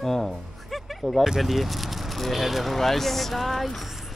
हाँ। तो गाइस के लिए ये है देखो गाइस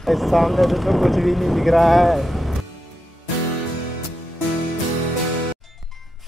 इस सामने से तो कुछ भी नहीं दिख रहा है।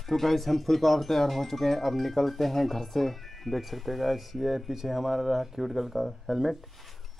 तो गाइस हम फुल पावर तैयार हो चुके हैं। अब निकलते हैं घर से। देख सकते हैं गाइस ये पीछे हमारा रहा क्यूट गर्ल का हेलमेट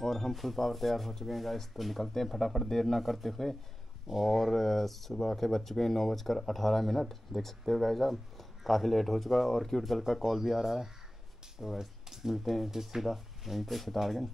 और हम फुल पावर तैयार हो चुके हैं गाइस तो निकलते हैं फटाफट देर ना करते हुए। और सुबह के बज चुके हैं नौ बजकर अठारह मिनट। देख सकते हो गाइस आप काफ़ी लेट हो चुका है और क्यूट गर्ल का कॉल भी आ रहा है। तो गाइस मिलते हैं फिर सीधा यहीं पे सितारगंज।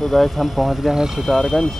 तो गैस हम पहुँच गए हैं सितारगंज।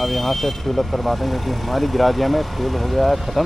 अब यहाँ से फ्यूल अप करवाते हैं क्योंकि हमारी गिराजिया में फ्यूल हो गया है ख़त्म।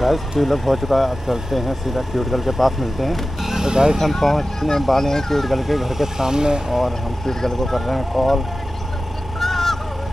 गैस फ्यूल अप हो चुका है। अब चलते हैं सीधा क्यूटगल के पास मिलते हैं। तो गैस हम पहुँचने वाले हैं क्यूटगल के घर के सामने और हम क्यूटगल को कर रहे हैं कॉल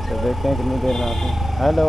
तो देखते हैं कितनी देर में आते हैं। हेलो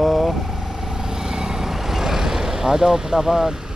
आ जाओ फटाफट।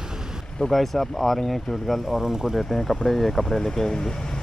तो गाइस अब आ रही हैं क्यूट गर्ल और उनको देते हैं कपड़े ये कपड़े लेके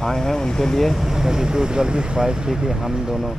आए हैं उनके लिए। क्योंकि क्यूट गर्ल की ख्वाहिश थी कि हम दोनों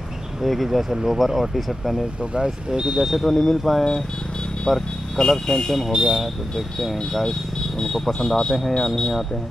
एक ही जैसे लोवर और टी शर्ट पहने। तो गाइस एक ही जैसे तो नहीं मिल पाए हैं पर कलर सेम सेम हो गया है। तो देखते हैं गाइस उनको पसंद आते हैं या नहीं आते हैं।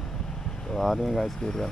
तो आ रही हैं guys cute girl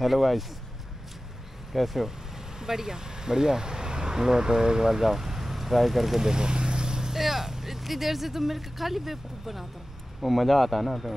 hello guys कैसे हो? बढ़िया। बढ़िया। लो तो एक बार जाओ ट्राई करके देखो। इतनी देर से तुम मेरे खाली बेवकूफ़ बनाता। वो मज़ा आता है ना तो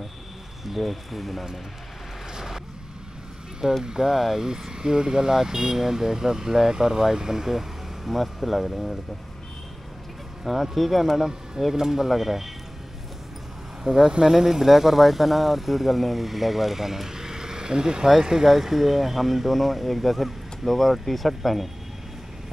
देख के बनाने में। तो गाइस क्यूट गर्ल आ चुकी हैं, देख लो ब्लैक और वाइट बन के मस्त लग रही है मेरे को हाँ ठीक है मैडम, एक नंबर लग रहा है। तो गैस मैंने भी ब्लैक और वाइट पहना है और क्यूट गर्ल ने भी ब्लैक वाइट पहना है। इनकी ख्वाहिश थी गाइस कि ये हम दोनों एक जैसे लोवर और टी शर्ट पहने।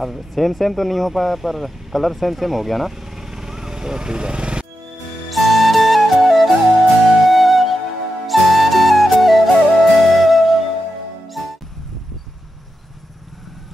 अब सेम सेम तो नहीं हो पाया, पर कलर सेम सेम हो गया ना। तो ठीक है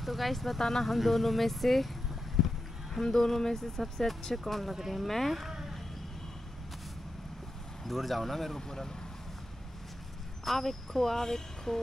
तो गाइस बताना हम दोनों में से हम दोनों में से सबसे अच्छे कौन लग रहे हैं? मैं? दूर जाओ ना मेरे को पूरा। आ वेखो आ वेखो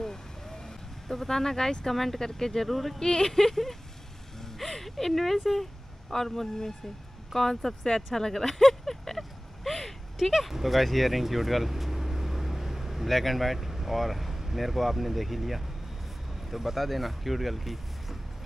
तो बताना गाइस कमेंट करके ज़रूर कि इनमें से और मुन में से। कौन सबसे अच्छा लग रहा है? ठीक है। तो गाइस ये ring cute girl black and white और मेरे को आपने देख ही लिया। तो बता देना क्यूट गर्ल की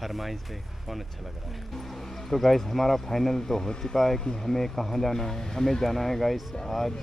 फरमाइश पे कौन अच्छा लग रहा है। तो गाइस हमारा फाइनल तो हो चुका है कि हमें कहाँ जाना है। हमें जाना है गाइस आज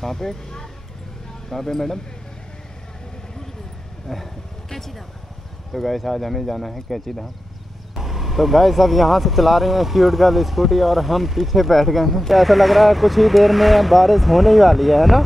कहाँ पे? कहाँ पे मैडम तो गाइस आज हमें जाना है कैची धाम। तो गाइस अब यहाँ से चला रहे हैं क्यूट गर्ल स्कूटी और हम पीछे बैठ गए हैं। तो ऐसा लग रहा है कुछ ही देर में बारिश होने ही वाली है ना?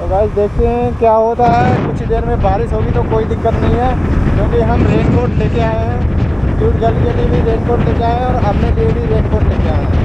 तो गाइस देखते हैं क्या होता है। कुछ ही देर में बारिश होगी तो कोई दिक्कत नहीं है, क्योंकि हम रेन कोट लेके आए हैं। क्यूट गर्ल के लिए भी रेन कोट लेके आए हैं और अपने लिए भी रेन कोट लेके आए हैं।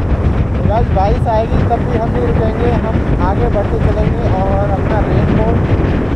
तो गाइस बारिश आएगी तब भी हम नहीं रुकेंगे, हम आगे बढ़ते चलेंगे और अपना रेन कोट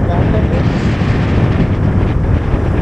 पहन लेंगे।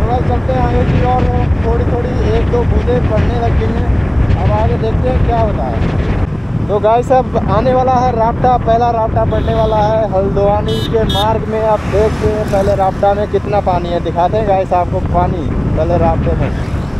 थोड़ा चलते हैं आगे की और थोड़ी थोड़ी एक दो बूंदें पड़ने लग हैं। अब आगे देखते हैं क्या होता है। तो गाय अब आने वाला है राफ्टा पहला राफ्टा पड़ने वाला है हल्द्वानी के मार्ग में। आप देखते हैं पहले राफ्टा में कितना पानी है। दिखाते हैं गाय साहब को पानी, पहले राफ्टे में।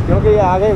क्योंकि आगे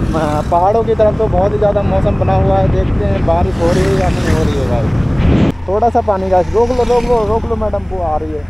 पहाड़ों की तरफ़ तो बहुत ही ज़्यादा मौसम बना हुआ है। देखते हैं बारिश हो रही है या नहीं हो रही है गाइस थोड़ा सा पानी गाय रोक लो रोक लो रोक लो मैडम वो आ रही है।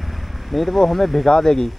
नहीं तो वो हमें भिगा देगी।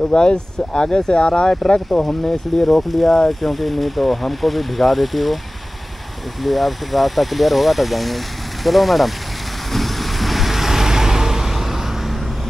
तो गाइस आगे से आ रहा है ट्रक तो हमने इसलिए रोक लिया क्योंकि नहीं तो हमको भी भिगा देती वो। इसलिए अब रास्ता क्लियर होगा तब जाएँगे। चलो मैडम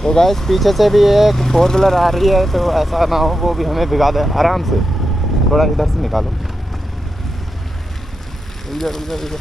तो गाइस पीछे से भी एक फोर व्हीलर आ रही है तो ऐसा ना हो वो भी हमें भिगा दे आराम से। थोड़ा इधर से निकालो। रुक जा, रुक जा, रुक जा।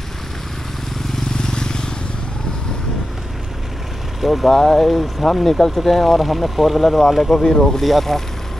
तो गाइस हम निकल चुके हैं और हमने फोर व्हीलर वाले को भी रोक दिया था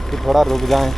कि थोड़ा रुक जाएँ,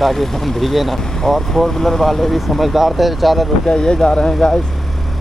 ताकि हम भीगे ना। और फोर व्हीलर वाले भी समझदार थे, बेचारे रुक गए, ये जा रहे हैं गाइस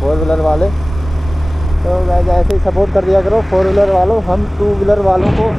फोर व्हीलर वाले। तो गाइस ऐसे ही सपोर्ट कर दिया करो फोर व्हीलर वालों, हम टू व्हीलर वालों को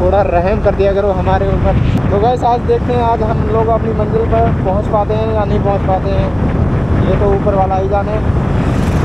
थोड़ा रहम कर दिया करो हमारे ऊपर। तो गाइस आज देखते हैं, आज हम लोग अपनी मंजिल पर पहुँच पाते हैं या नहीं पहुँच पाते हैं, ये तो ऊपर वाला ही जाने।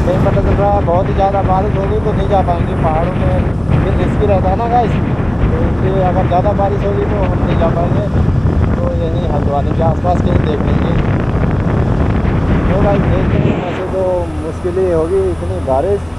नहीं पता चल रहा बहुत ही ज़्यादा बारिश होगी तो नहीं जा पाएँगे पहाड़ों में। फिर रिस्की रहता है ना गाइस तो इसलिए अगर ज़्यादा बारिश होगी तो हम नहीं जा पाएँगे। तो यहीं हल्द्वानी के आसपास कहीं देख लेंगे। तो गाइस देखते हैं, ऐसे तो मुश्किल ही होगी इतनी बारिश।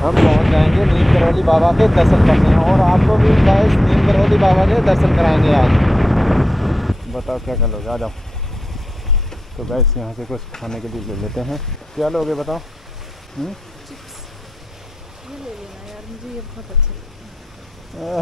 हम पहुँच जाएँगे नीम करौली बाबा के दर्शन करने। और आपको भी गाइस नीम करौली बाबा के दर्शन कराएँगे आज। बताओ क्या कर लोगे? आ जाओ। तो गैस यहाँ से कुछ खाने के लिए ले लेते हैं। क्या लोगे बताओ?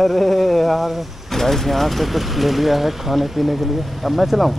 अरे यार गैस यहाँ से कुछ ले लिया है खाने पीने के लिए। अब मैं चलाऊँ?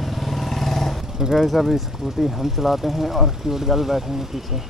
तो गैस अब स्कूटी हम चलाते हैं और क्यूट गर्ल बैठेंगे पीछे।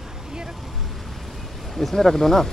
इसमें रख दो ना।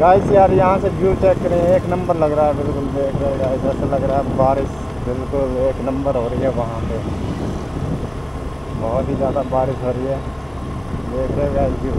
गाइस यार, यहाँ से व्यू चेक करें। एक नंबर लग रहा है, बिल्कुल देख रहे गाइस ऐसा लग रहा है बारिश, बिल्कुल एक नंबर हो रही है वहाँ पे। बहुत ही ज़्यादा बारिश हो रही है। देख व्यू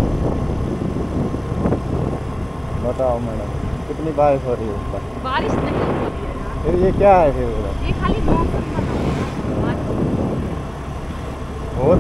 बताओ मैडम कितनी बारिश हो रही है ऊपर बारिश नहीं हो रही है फिर ये क्या है फिर? ये खाली है।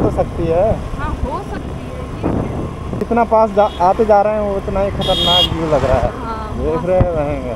तो सकती है। हाँ हो सकती है है। जितना पास जा, आते जा रहे हैं वो उतना ही खतरनाक व्यू लग रहा है। हाँ देख रहे रहेंगे।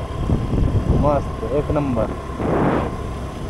मस्त एक नंबर।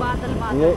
बादल बादल। ये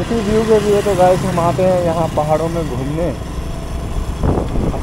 इसी व्यू के लिए तो गाइस हम आते हैं यहाँ पहाड़ों में घूमने।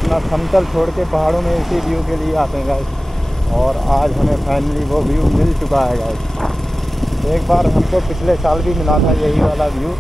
अपना समतल छोड़ के पहाड़ों में इसी व्यू के लिए आते हैं गाइस और आज हमें फाइनली वो व्यू मिल चुका है गाइस एक बार हमको पिछले साल भी मिला था यही वाला व्यू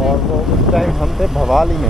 और वो उस टाइम हम थे भवाली में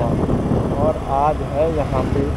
और, और आज है यहाँ पे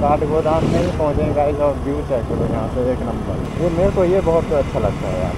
काठ गोदाम में ही पहुँचे गाइस और व्यू चेक करो यहाँ से एक नंबर ये मेरे को ये बहुत अच्छा लगता है यार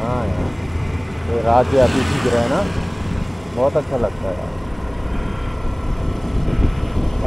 हाँ यार ये राज्य अभी दिख रहा है ना बहुत अच्छा लगता है यार।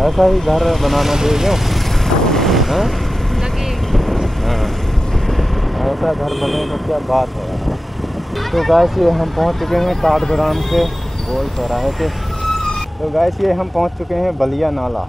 ऐसा ही घर बनाना चाहिए हाँ? हाँ। ऐसा घर बने तो क्या बात है तो गैस ये हम पहुँच चुके हैं काठ गोदाम के गोल चौराहे पे तो गैस ये हम पहुँच चुके हैं बलिया नाला।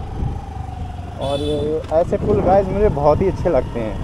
और ये ऐसे पुल गैस मुझे बहुत ही अच्छे लगते हैं।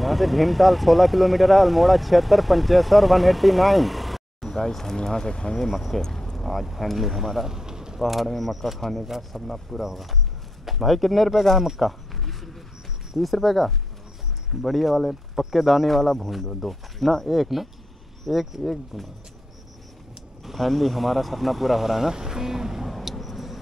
यहाँ से भीमताल 16 किलोमीटर है अल्मोड़ा छिहत्तर Pancheshwar one eighty nine. Guys हम यहाँ से खाएँगे मक्के। आज फैमिली हमारा पहाड़ में मक्का खाने का सपना पूरा होगा। भाई कितने रुपए का है मक्का? तीस रुपए का? बढ़िया वाले पक्के दाने वाला भून दो दो। ना एक ना? एक एक भुना फाइनली हमारा सपना पूरा हो रहा है ना?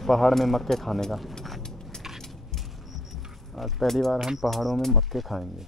पहाड़ में मक्के खाने का। आज पहली बार हम पहाड़ों में मक्के खाएँगे।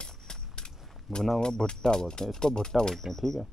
भुना हुआ भुट्टा बोलते हैं। इसको भुट्टा बोलते हैं ठीक है?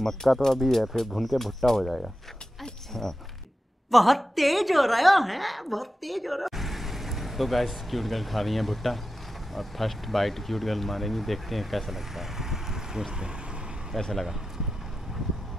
मक्का तो अभी है फिर भुन के भुट्टा हो जाएगा। अच्छा। हाँ। बहुत तेज हो रहा है बहुत तेज हो रहा तो गैस क्यूट गर्ल खा रही हैं भुट्टा। और फ़र्स्ट बाइट क्यूट गर्ल मारेंगी, देखते हैं कैसा लगता है। पूछते हैं, कैसा लगा?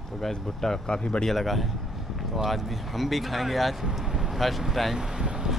तो गैस भुट्टा काफ़ी बढ़िया लगा है। तो आज भी हम भी खाएँगे आज फ़र्स्ट टाइम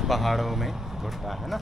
पहाड़ों में भुट्टा, है ना?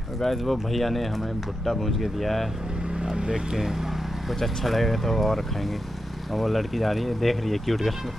तो गैस वो भैया ने हमें भुट्टा भूंज के दिया है। अब देखते हैं, कुछ अच्छा लगेगा तो और खाएँगे। और वो लड़की जा रही है, देख रही है क्यूट गर्ल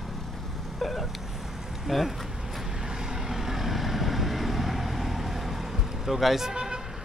हैं? तो गाइस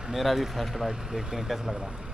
मेरा भी फ़र्स्ट बाइट देखते हैं कैसा लग रहा है।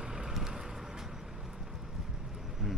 हम्म,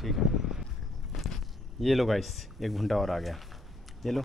ठीक है। ये लो गाइस एक घंटा और आ गया। ये लो।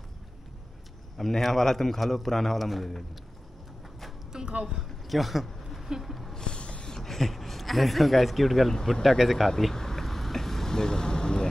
अब नया वाला तुम खा लो पुराना वाला मुझे दे दो। तुम खाओ। क्यों? देखो गाइस क्यूट गर्ल भुट्टा कैसे खाती है? देखो ये।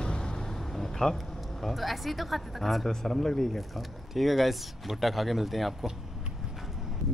खाओ। खाओ तो ऐसे ही तो खाते थे हाँ तो शर्म लग रही है क्या? खाओ ठीक है गाइस भुट्टा खा के मिलते हैं आपको।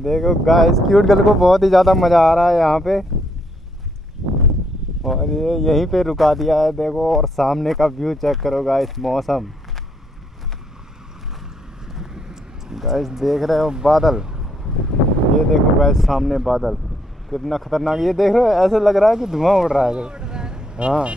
देखो गाइस क्यूट गर्ल को बहुत ही ज़्यादा मज़ा आ रहा है यहाँ पे। और ये यहीं पे रुका दिया है देखो और सामने का व्यू चेक करो गाइस मौसम। गाइस देख रहे हो बादल? ये देखो गाइस सामने बादल। कितना खतरनाक ये देख रहे हो ऐसे लग रहा है कि धुआँ उड़ रहा है। हाँ।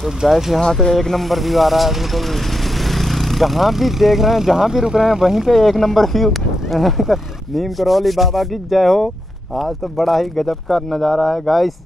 तो गैस यहाँ से एक नंबर व्यू आ रहा है बिल्कुल। जहाँ भी देख रहे हैं जहाँ भी रुक रहे हैं वहीं पे एक नंबर व्यू नीम करौली बाबा की जय हो। आज तो बड़ा ही गजब का नज़ारा है गाइस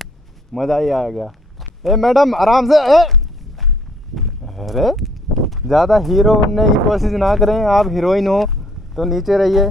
मज़ा ही आ गया। ए मैडम आराम से ए! अरे ज़्यादा हीरो बनने की कोशिश ना करें आप हीरोइन हो तो नीचे रहिए।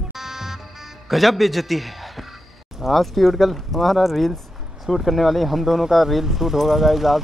गजब बेइज्जती है। आज की उठकल हमारा रील्स शूट करने वाली हम दोनों का रील शूट होगा गाइज़ आज।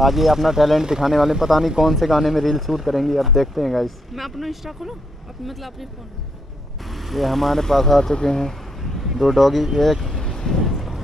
आज ये अपना टैलेंट दिखाने वाले पता नहीं कौन से गाने में रील शूट करेंगी। अब देखते हैं गाइस मैं अपना इंस्टा खोलो? मतलब अपने फ़ोन ये हमारे पास आ चुके हैं दो डॉगी एक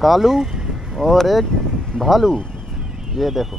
कालू और एक भालू। ये देखो।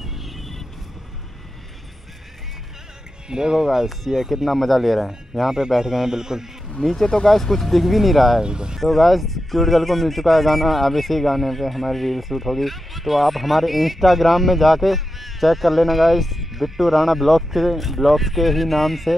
देखो गाइस ये कितना मज़ा ले रहे हैं। यहाँ पे बैठ गए हैं बिल्कुल। नीचे तो गाइस कुछ दिख भी नहीं रहा है तो गाइस क्यूट गर्ल को मिल चुका है गाना। अब इसी गाने पे हमारी रील शूट होगी। तो आप हमारे इंस्टाग्राम में जाके चेक कर लेना गाइस बिट्टू राणा ब्लॉग के, ब्लॉग्स के ही नाम से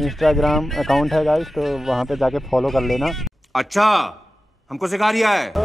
इंस्टाग्राम अकाउंट है गाइस तो वहाँ पर जाके फॉलो कर लेना। अच्छा। हमको सिखा रिया है। तो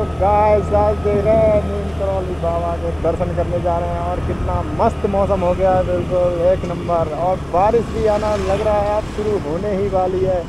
बाबा के दर्शन करने जा रहे हैं और कितना मस्त मौसम हो गया है, बिल्कुल एक नंबर। और बारिश भी आना लग रहा है, अब शुरू होने ही वाली है।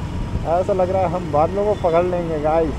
ऐसा लग रहा है हम बादलों को पकड़ लेंगे गाइस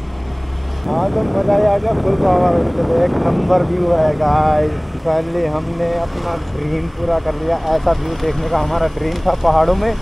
हाँ तो मज़ा ही आ गया फुल पावर बिल्कुल एक नंबर व्यू है गाइस फाइनली हमने अपना ड्रीम पूरा कर लिया। ऐसा व्यू देखने का हमारा ड्रीम था पहाड़ों में।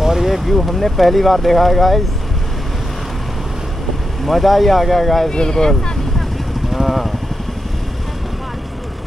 और ये व्यू हमने पहली बार देखा है गाइस मज़ा ही आ गया गाइस बिल्कुल। हाँ।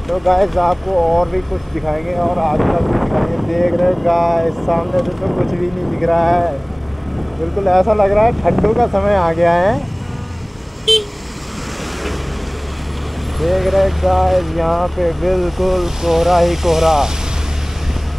तो गाइस आपको और भी कुछ दिखाएँगे और का भी दिखाएँगे, देख रहे गाइस सामने से तो कुछ भी नहीं दिख रहा है। बिल्कुल ऐसा लग रहा है ठंडू का समय आ गया है। देख रहे गाइस यहाँ पे बिल्कुल कोहरा ही कोहरा।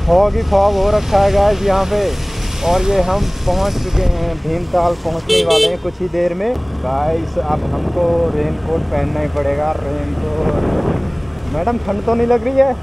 फॉग ही फॉग हो रखा है गाइस यहाँ पे। और ये हम पहुँच चुके हैं, भीमताल पहुँचने वाले हैं कुछ ही देर में। गाइस अब हमको रेन कोट पहनना ही पड़ेगा रेन कोट मैडम, ठंड तो नहीं लग रही है?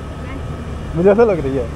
मुझे तो लग रही है।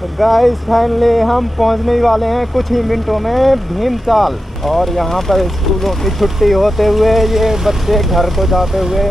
तो गाइस फाइनली हम पहुँचने ही वाले हैं कुछ ही मिनटों में भीमताल। और यहाँ पर स्कूलों की छुट्टी होते हुए ये बच्चे घर को जाते हुए।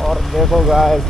और देखो गाइस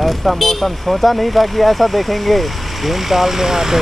ऐसा मौसम सोचा नहीं था कि ऐसा देखेंगे। भीमताल में आके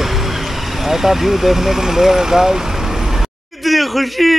ऐसा व्यू देखने को मिलेगा गाइस इतनी खुशी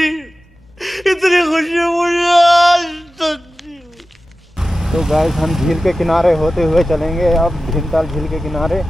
इतनी खुशी मुझे आज तक तो गाइस हम झील के किनारे होते हुए चलेंगे। अब भीमताल झील के किनारे।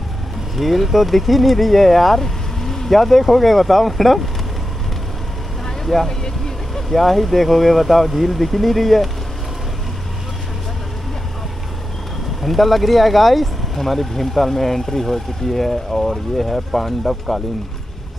झील तो दिख ही नहीं रही है यार। क्या देखोगे बताओ मैडम क्या क्या ही देखोगे बताओ? झील दिख ही नहीं रही है। घंटा लग रही है गाइस हमारी भीमताल में एंट्री हो चुकी है और ये है पांडव कालीन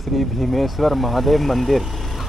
श्री भीमेश्वर महादेव मंदिर,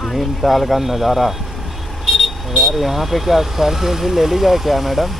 भीमताल का नज़ारा। यार, यहाँ पे क्या सेल्फी ले ली जाए क्या, मैडम?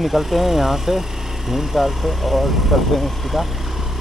निकलते हैं यहाँ से, भीमताल से और चलते हैं सीधा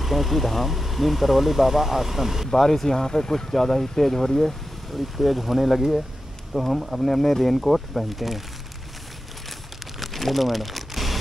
कैंची धाम नीम करौली बाबा आश्रम। बारिश यहाँ पे कुछ ज़्यादा ही तेज़ हो रही है, थोड़ी तेज़ होने लगी है तो हम अपने अपने रेन कोट पहनते हैं। ये लो मैडम।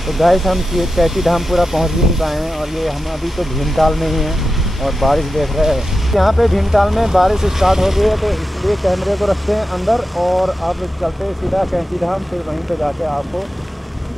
तो गैस हम कैंची धाम पूरा पहुँच भी नहीं पाए हैं और ये हम अभी तो भीमताल में ही हैं और बारिश देख रहे हैं। यहाँ पे भीमताल में बारिश स्टार्ट हो गई है तो इसलिए कैमरे को रखते हैं अंदर और अब चलते हैं सीधा कैंची धाम फिर वहीं पे जाके आपको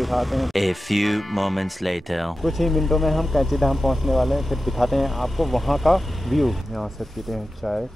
दिखाते हैं। A few moments later. कुछ ही मिनटों में हम कैंची धाम पहुँचने वाले हैं फिर दिखाते हैं आपको वहाँ का व्यू। यहाँ से पीते हैं चाय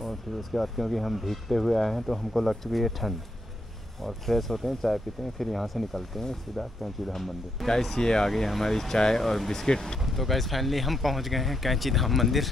और फिर उसके बाद क्योंकि हम भीगते हुए आए हैं तो हमको लग चुकी है ठंड। और फ्रेश होते हैं चाय पीते हैं फिर यहाँ से निकलते हैं सीधा कैंची धाम मंदिर। गाइस ये आ गई हमारी चाय और बिस्किट। तो गाइस फाइनली हम पहुँच गए हैं कैंची धाम मंदिर।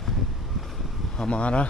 हमारा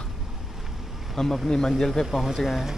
हम अपनी मंजिल पे पहुँच गए हैं।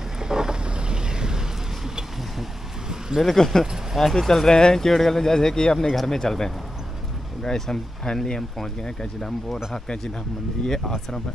बिल्कुल, ऐसे चल रहे हैं क्यूट गले जैसे कि अपने घर में चल रहे हैं। गाइस हम फाइनली हम पहुँच गए हैं कैंची धाम वो रहा कैंची धाम मंदिर। ये आश्रम है,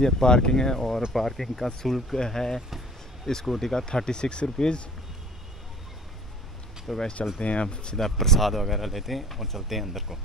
ये पार्किंग है और पार्किंग का शुल्क है स्कूटी का थर्टी सिक्स रुपीज़ तो गैस चलते हैं अब, सीधा प्रसाद वगैरह लेते हैं और चलते हैं अंदर को।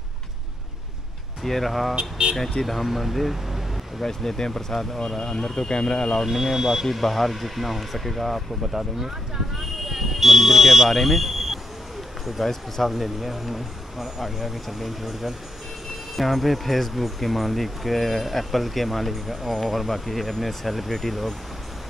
ये रहा कैंची धाम मंदिर। तो गैस लेते हैं प्रसाद और अंदर तो कैमरा अलाउड नहीं है, बाकी बाहर जितना हो सकेगा आपको बता देंगे। मंदिर के बारे में। तो गैस प्रसाद ले लिया हमने और आगे आगे चल रहे हैं जोड़ कर। यहाँ पे फेसबुक के मालिक एप्पल के मालिक और बाकी अपने सेलिब्रिटी लोग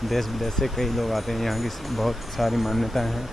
देश विदेश से कई लोग आते हैं। यहाँ की बहुत सारी मान्यताएँ हैं।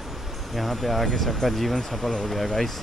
यहाँ पे आके सबका जीवन सफल हो गया गाइस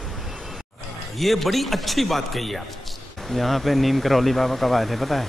ये बड़ी अच्छी बात कही आप। यहाँ पे नीम करौली बाबा कब आए थे पता है?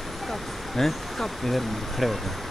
हैं? इधर खड़े होते हैं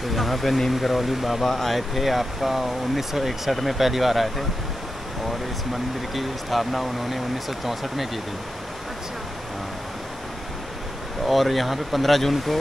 तो यहाँ पे नीम करौली बाबा आए थे आपका 1961 में पहली बार आए थे। और इस मंदिर की स्थापना उन्होंने 1964 में की थी। अच्छा। हाँ। तो और यहाँ पे 15 जून को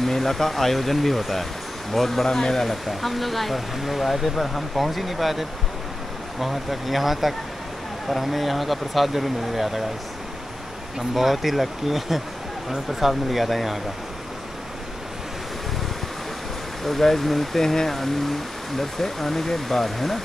मेला का आयोजन भी होता है। बहुत बड़ा मेला लगता है। हम लोग आए पर हम लोग आए थे पर हम पहुँच ही नहीं पाए थे। वहाँ तक यहाँ तक। पर हमें यहाँ का प्रसाद ज़रूर मिल गया था गाइस हम बहुत ही लक्की हैं। हमें प्रसाद मिल गया था यहाँ का। तो गाइस मिलते हैं अंदर से आने के बाद है ना?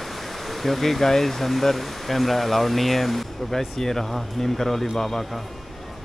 क्योंकि गाइस अंदर कैमरा अलाउड नहीं है। तो गाइस ये रहा नीम करौली बाबा का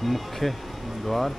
मुख्य द्वार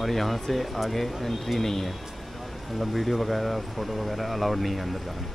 और यहाँ से आगे एंट्री नहीं है। मतलब वीडियो वगैरह फ़ोटो वगैरह अलाउड नहीं है अंदर जाने।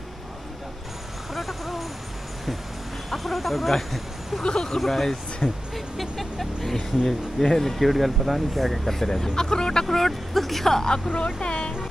तो गाइस ये ये क्यूट गर्ल पता नहीं क्या क्या करते रहते हैं। अखरोट अखरोट तो क्या अखरोट है।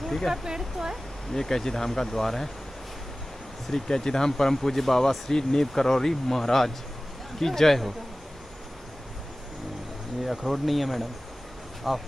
ठीक है। पेड़ तो है। ये कैची धाम का द्वार है। श्री कैची धाम परम पूज्य बाबा श्री नीब करौरी महाराज की जय हो। ये अखरोट नहीं है मैडम। आओ।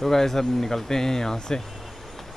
तो गाइस अब निकलते हैं यहाँ से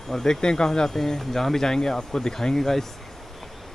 और देखते हैं कहाँ जाते हैं। जहाँ भी जाएँगे आपको दिखाएँगे गाइस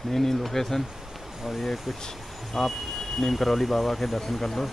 नई नई लोकेशन और ये कुछ आप नीम करौली बाबा के दर्शन कर लो।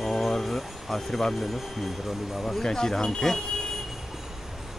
और आशीर्वाद ले लो नीम बाबा, कैंची धाम के।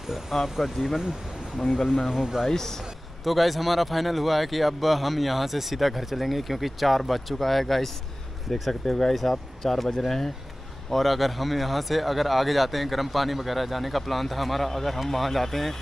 तो आपका जीवन मंगलमय हो गाइस तो गाइस हमारा फाइनल हुआ है कि अब हम यहाँ से सीधा घर चलेंगे, क्योंकि चार बज चुका है गाइस देख सकते हो गाइस आप चार बज रहे हैं। और अगर हम यहाँ से अगर आगे जाते हैं, गर्म पानी वगैरह जाने का प्लान था हमारा, अगर हम वहाँ जाते हैं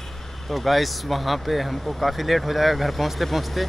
तो गाइस वहाँ पे हमको काफ़ी लेट हो जाएगा, घर पहुँचते पहुँचते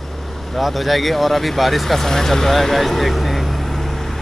रात हो जाएगी, और अभी बारिश का समय चल रहा है गाइस देखते हैं।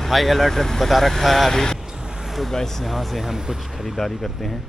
हाई अलर्ट बता रखा है अभी। तो गैस यहाँ से हम कुछ ख़रीदारी करते हैं।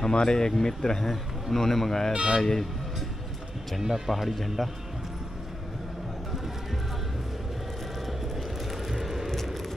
हमारे एक मित्र हैं उन्होंने मंगाया था ये झंडा पहाड़ी झंडा।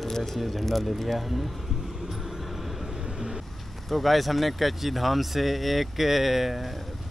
वैसे ये झंडा ले लिया हमने। तो गैस हमने कैची धाम से एक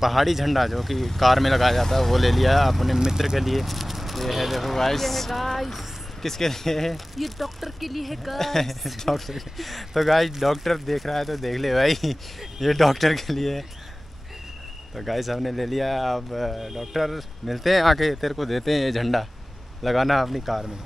पहाड़ी झंडा जो कि कार में लगाया जाता है वो ले लिया अपने मित्र के लिए। ये है देखो गाइस किसके लिए? है ये डॉक्टर के लिए है डॉक्टर तो गाइस डॉक्टर देख रहा है तो देख ले भाई। ये डॉक्टर के लिए। है तो गाइस हमने ले लिया। अब डॉक्टर मिलते हैं आके। तेरे को देते हैं ये झंडा। लगाना अपनी कार में।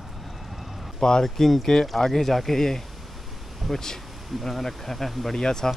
पार्किंग के आगे जाके ये कुछ बना रखा है। बढ़िया सा।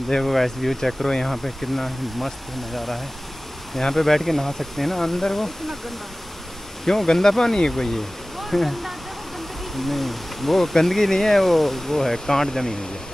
देखो गाइस व्यू चेक करो यहाँ पे कितना मस्त नज़ारा है। यहाँ पे बैठ के नहा सकते हैं ना अंदर वो? क्यों? गंदा पानी है कोई ये? है, नहीं वो गंदगी नहीं है वो वो है कांट जमी हुई है।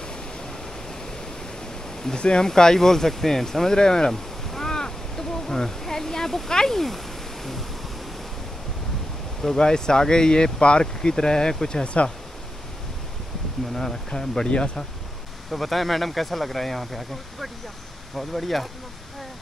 जिसे हम काई बोल सकते हैं समझ रहे हो मैडम? हाँ तो वो वो हाँ। वो काई हैं। तो गाइस आगे ये पार्क की तरह है कुछ ऐसा बना रखा है बढ़िया सा। तो बताएँ मैडम कैसा लग रहा है यहाँ पे आके? बढ़िया। बहुत बढ़िया।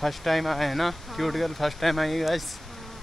फ़र्स्ट टाइम आए हैं ना? क्यूट गर्ल फ़र्स्ट टाइम आई गाइस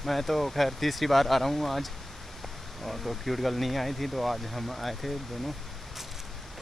मैं तो खैर तीसरी बार आ रहा हूँ आज। और तो क्यूट गर्ल नहीं आई थी तो आज हम आए थे दोनों।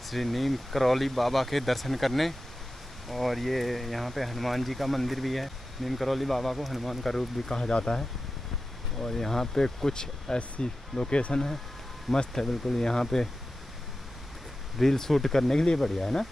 श्री नीम करौली बाबा के दर्शन करने। और ये यहाँ पे हनुमान जी का मंदिर भी है। नीम करौली बाबा को हनुमान का रूप भी कहा जाता है। और यहाँ पे कुछ ऐसी लोकेशन है। मस्त है बिल्कुल, यहाँ पे रील शूट करने के लिए बढ़िया है ना?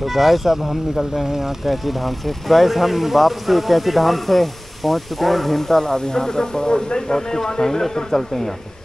तो गाइस अब हम निकल रहे हैं यहाँ कैंची धाम से। गाइस हम वापसी कैंची धाम से। पहुँच चुके हैं भीमताल। अब यहाँ पर बहुत कुछ खाएँगे, फिर चलते हैं यहाँ से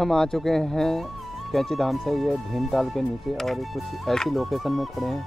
हम आ चुके हैं कैंची धाम से, ये भीमताल के नीचे और कुछ ऐसी लोकेशन में खड़े हैं।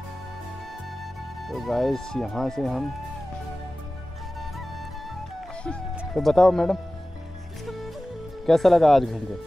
तो गाइस यहाँ से हम तो बताओ मैडम, कैसा लगा आज घूम के?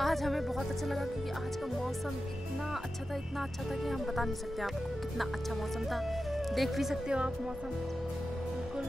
आज हमें बहुत अच्छा लगा क्योंकि आज का मौसम इतना अच्छा था इतना अच्छा था कि हम बता नहीं सकते आपको कितना अच्छा मौसम था। देख भी सकते हो आप मौसम। बिल्कुल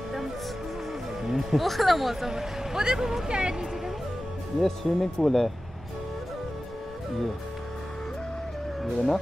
एकदम वो वाला मौसम वो देखो वो क्या है नीचे देखो। ये स्विमिंग पूल है। ये। ये ना?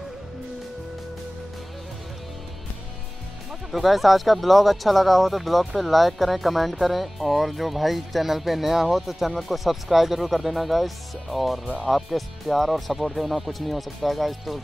तो गैस आज का ब्लॉग अच्छा लगा हो तो ब्लॉग पे लाइक करें कमेंट करें और जो भाई चैनल पे नया हो तो चैनल को सब्सक्राइब ज़रूर कर देना गाइस और आपके प्यार और सपोर्ट के बिना कुछ नहीं हो सकता है गाइस तो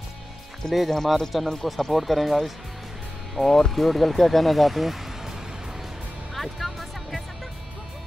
प्लीज़ हमारे चैनल को सपोर्ट करें गाइस और क्यूट गर्ल क्या कहना चाहती हैं?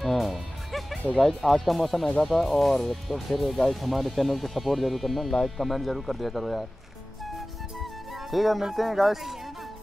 हाँ तो गाइज़ आज का मौसम ऐसा था और तो फिर गाइज़ हमारे चैनल को सपोर्ट ज़रूर करना लाइक कमेंट ज़रूर कर दिया करो यार। ठीक है मिलते हैं गाइज़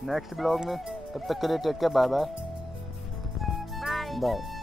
नेक्स्ट ब्लॉग में। तब तक के लिए take care bye bye bye bye